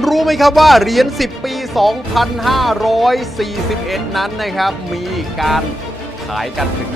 คุณรู้ไหมครับว่าเหรียญ 10 ปี 2541 นั้นนะครับ มีการขายกันถึง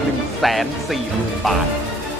140,000 บาท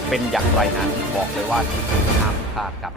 เป็นอย่างไรนั้นบอกเลยว่าห้ามพลาดครับ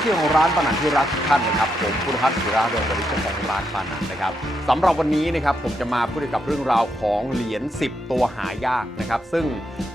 สวัสดีครับที่ของร้านปานันที่รักทุกท่านนะครับผมพุทธพัฒน์ศิราเดลบริษัทของร้านปานันนะครับสำหรับวันนี้นะครับผมจะมาพูดเกี่ยวกับเรื่องราวของเหรียญ10 ตัวหายากนะครับ ซึ่ง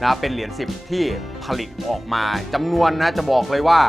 นะเป็นเหรียญ10 ที่ผลิตออกมาจำนวนนะจะบอกเลยว่า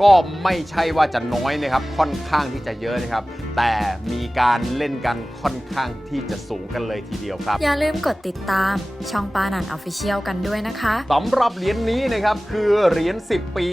ก็ไม่ใช่ว่าจะน้อยนะครับ ค่อนข้างที่จะเยอะนะครับ แต่มีการเล่นกันค่อนข้างที่จะสูงกันเลยทีเดียวครับ อย่าลืมกดติดตามช่องปานันออฟฟิเชียลกันด้วยนะคะสำหรับเหรียญนี้นะครับ คือเหรียญ10 ปี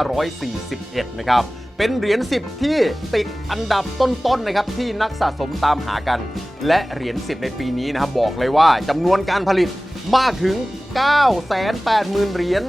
2541 นะครับเป็นเหรียญ10 ที่ติดอันดับต้นๆนะครับที่นักสะสมตามหากัน และเหรียญ10 ในปีนี้นะครับบอกเลยว่าจำนวนการผลิตมากถึง 980,000 เหรียญ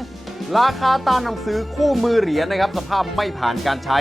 ราคาตามหนังสือคู่มือเหรียญนะครับ สภาพไม่ผ่านการใช้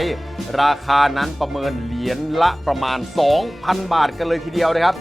ราคานั้นประเมินเหรียญละประมาณ 2,000 บาทกันเลยทีเดียวนะครับ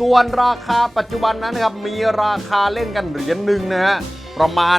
ส่วนราคาปัจจุบันนั้นนะครับมีราคาเล่นกันเหรียญหนึ่งนะฮะประมาณ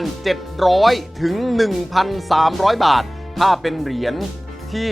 700 ถึง 1,300 บาท ถ้าเป็นเหรียญที่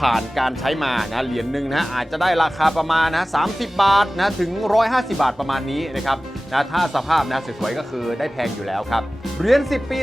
ผ่านการใช้มานะเหรียญหนึ่งนะอาจจะได้ราคาประมาณนะ30 บาทนะถึง 150 บาทประมาณนี้นะครับนะถ้าสภาพนะสวยๆก็คือได้แพงอยู่แล้วครับเหรียญ10 ปี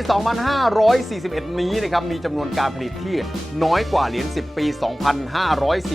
2541 นี้นะครับมีจำนวนการผลิตที่น้อยกว่าเหรียญ10 ปี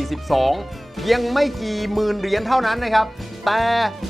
2542 เพียงไม่กี่หมื่นเหรียญเท่านั้นนะครับแต่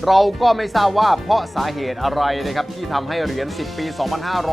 เราก็ไม่ทราบว่าเพราะสาเหตุอะไรนะครับที่ทำให้เหรียญ10 ปี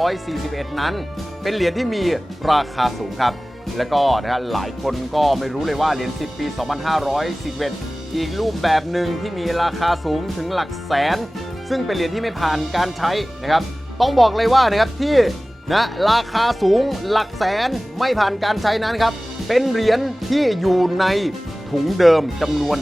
2541 นั้น เป็นเหรียญที่มีราคาสูงครับ แล้วก็นะฮะหลายคนก็ไม่รู้เลยว่าเหรียญ10 ปี 2541 อีกรูปแบบหนึ่งที่มีราคาสูงถึงหลักแสน ซึ่งเป็นเหรียญที่ไม่ผ่านการใช้นะครับ ต้องบอกเลยว่านะครับที่นะราคาสูงหลักแสนไม่ผ่านการใช้นั้นครับ เป็นเหรียญที่อยู่ในถุงเดิมจำนวน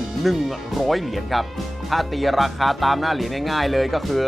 100 เหรียญครับ ถ้าตีราคาตามหน้าเหรียญง่ายๆเลยก็คือ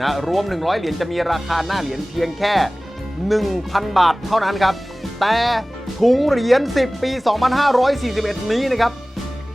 นะรวม 100 เหรียญจะมีราคาหน้าเหรียญเพียงแค่ 1,000 บาทเท่านั้นครับ แต่ ถุงเหรียญ 10 ปี 2541 นี้นะครับ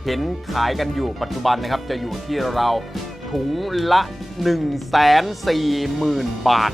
เห็นขายกันอยู่ปัจจุบันนะครับ จะอยู่ที่เราถุงละ 140,000 บาท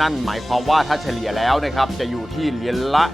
นั่นหมายความว่าถ้าเฉลี่ยแล้วนะครับ จะอยู่ที่เหรียญละ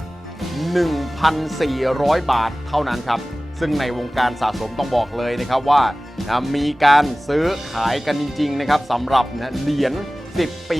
1,400 บาทเท่านั้นครับ ซึ่งในวงการสะสมต้องบอกเลยนะครับว่านะมีการซื้อขายกันจริง ๆ นะครับสำหรับนะเหรียญ 10 ปี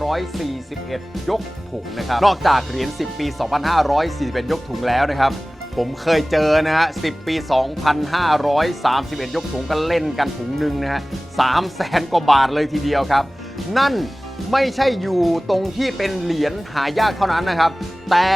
2541 ยกถุงนะครับ นอกจากเหรียญ 10 ปี 2541 ยกถุงแล้วนะครับ ผมเคยเจอนะฮะ 10 ปี 2531 ยกถุงก็เล่นกันถุงหนึ่งนะฮะ3แสนกว่าบาทเลยทีเดียวครับ นั่นไม่ใช่อยู่ตรงที่เป็นเหรียญหายากเท่านั้นนะครับ แต่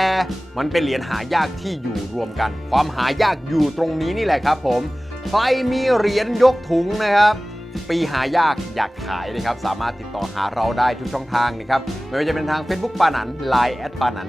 มันเป็นเหรียญหายากที่อยู่รวมกัน ความหายากอยู่ตรงนี้นี่แหละครับผม ใครมีเหรียญยกถุงนะครับ ปีหายากอยากขายนะครับสามารถติดต่อหาเราได้ทุกช่องทางนะครับไม่ว่าจะเป็นทาง Facebook ปานัน Line แอดปานัน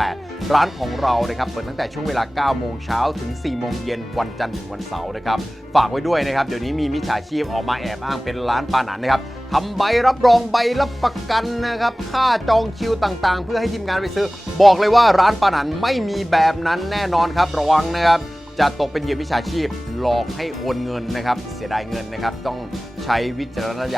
888 ร้านของเรานะครับเปิดตั้งแต่ช่วงเวลา 9 โมงเช้าถึง 4 โมงเย็นวันจันทร์ถึงวันเสาร์นะครับฝากไว้ด้วยนะครับเดี๋ยวนี้มีมิจฉาชีพออกมาแอบอ้างเป็นร้านปานันนะครับทำใบรับรองใบรับประกันนะครับค่าจองคิวต่างๆ เพื่อให้ทีมงานไปซื้อ บอกเลยว่าร้านปานันไม่มีแบบนั้นแน่นอนครับระวังนะครับจะตกเป็นเหยื่อมิจฉาชีพหลอกให้โอนเงินนะครับ เสียดายเงินนะครับ ต้อง ใช้วิจารณญ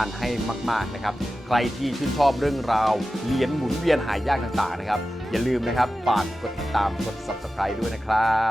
าณให้มากๆนะครับ ใครที่ชื่นชอบเรื่องราวเหรียญหมุนเวียนหายากต่างๆนะครับ อย่าลืมนะครับฝากกดติดตามกด subscribe ด้วยนะครับ